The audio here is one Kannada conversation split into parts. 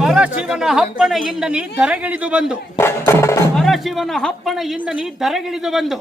ಪರಶಿವನ ಹಪ್ಪಣೆಯಿಂದ ನೀ ಧರೆಗಿಳಿದು ಬಂದು. ಪರಶಿವನ ಹಪ್ಪಣೆಯಿಂದ ನೀ ಧರೆಗಿಳಿದು ಬಂದು.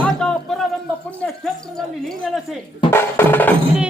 ಮಾತಾಪುರವೆಂಬ ಪುಣ್ಯ ಕ್ಷೇತ್ರದಲ್ಲಿ ನೀ ನೆಲೆಸಿ. ಇಡೀ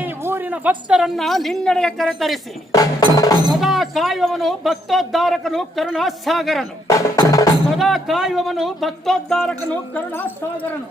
ಭಕ್ತರನ್ನ ನಿನ್ನೆಡೆಗೆ ಕರೆತರಿಸಿ. ಸದಾ ಕಾಯುವವನು ಭಕ್ತೋದ್ಧಾರಕನು, ಕರುಣಾಸಾಗರನು. ಸದಾ ಕಾಯುವವನು ಭಕ್ತೋದ್ಧಾರಕನು, ಕರುಣಾಸಾಗರನು.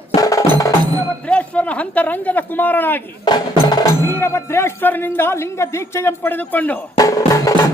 ವೀರಭದ್ರೇಶ್ವರನ ಹಂತರಂಗದ ಕುಮಾರನಾಗಿ. ವೀರಭದ್ರೇಶ್ವರನಿಂದ ಲಿಂಗ ದೀಕ್ಷೆಯನ್ನು ಪಡೆದುಕೊಂಡು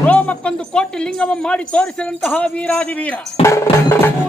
ರೋಮಕ್ಕೊಂದು ಕೋಟಿ ಲಿಂಗವ ಮಾಡಿ ತೋರಿಸಿದಂತಹ ವೀರಾದಿ ವೀರ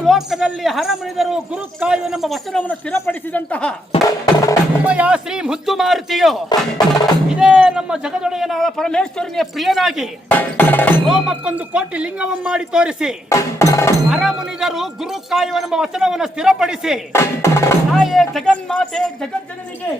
ಲೋಕದಲ್ಲಿ ಹರಮಣಿದರು ಗುರು ನಮ್ಮ ವಚನವನ್ನು ಸ್ಥಿರಪಡಿಸಿದಂತಹ ಮಾರುತಿಯು ಇದೇ ನಮ್ಮ ಜಗದೊಡೆಯನಾದ ಪರಮೇಶ್ವರನಿಗೆ ಪ್ರಿಯನಾಗಿ ರೋಮಕ್ಕೊಂದು ಕೋಟಿ ಲಿಂಗವನ್ನು ಮಾಡಿ ತೋರಿಸಿ ಅರಮುನಿಗರು ಗುರು ಕಾಯುವನೆಂಬ ವಚನವನ್ನು ಸ್ಥಿರಪಡಿಸಿ, ತಾಯೇ ಜಗನ್ಮಾತೆ ಜಗಜ್ಜನನಿಗೆ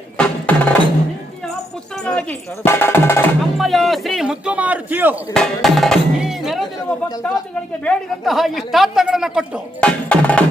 ಪುತ್ರನಾಗಿ ನಮ್ಮಯ ಶ್ರೀ ಮುದ್ದು ಮಾರುತಿಯು ಈ ಮಾಡುವ ಭಕ್ತಾದಿಗಳಿಗೆ ಬೇಡಿದಂತಹ ಇಷ್ಟಾರ್ಥಗಳನ್ನು ಕೊಟ್ಟು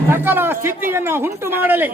ಸಕಲ ಸಿದ್ಧಿಯನ್ನು ಉಂಟು ಮಾಡಲಿ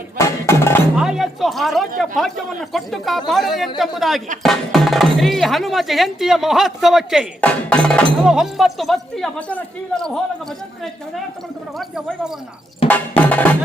ಆಯಸ್ಸು ಆರೋಗ್ಯ ಭಾಗ್ಯವನ್ನು ಕೊಟ್ಟು ಕಾಪಾಡಲಿ ಎಂಬುದಾಗಿ ಶ್ರೀ ಹನುಮ ಜಯಂತಿಯ ಮಹೋತ್ಸವಕ್ಕೆ ಒಂಬತ್ತು ಬಸ್ತಿಯ ಭಜನ ಚೀಲದ ಹೋಲಗ ಭಜನೆ ವಾದ್ಯ ವೈಭವವನ್ನು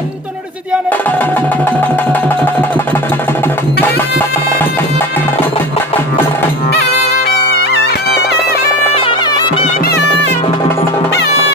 ಎಂತು ನುಡಿಸಿದೆಯಾನ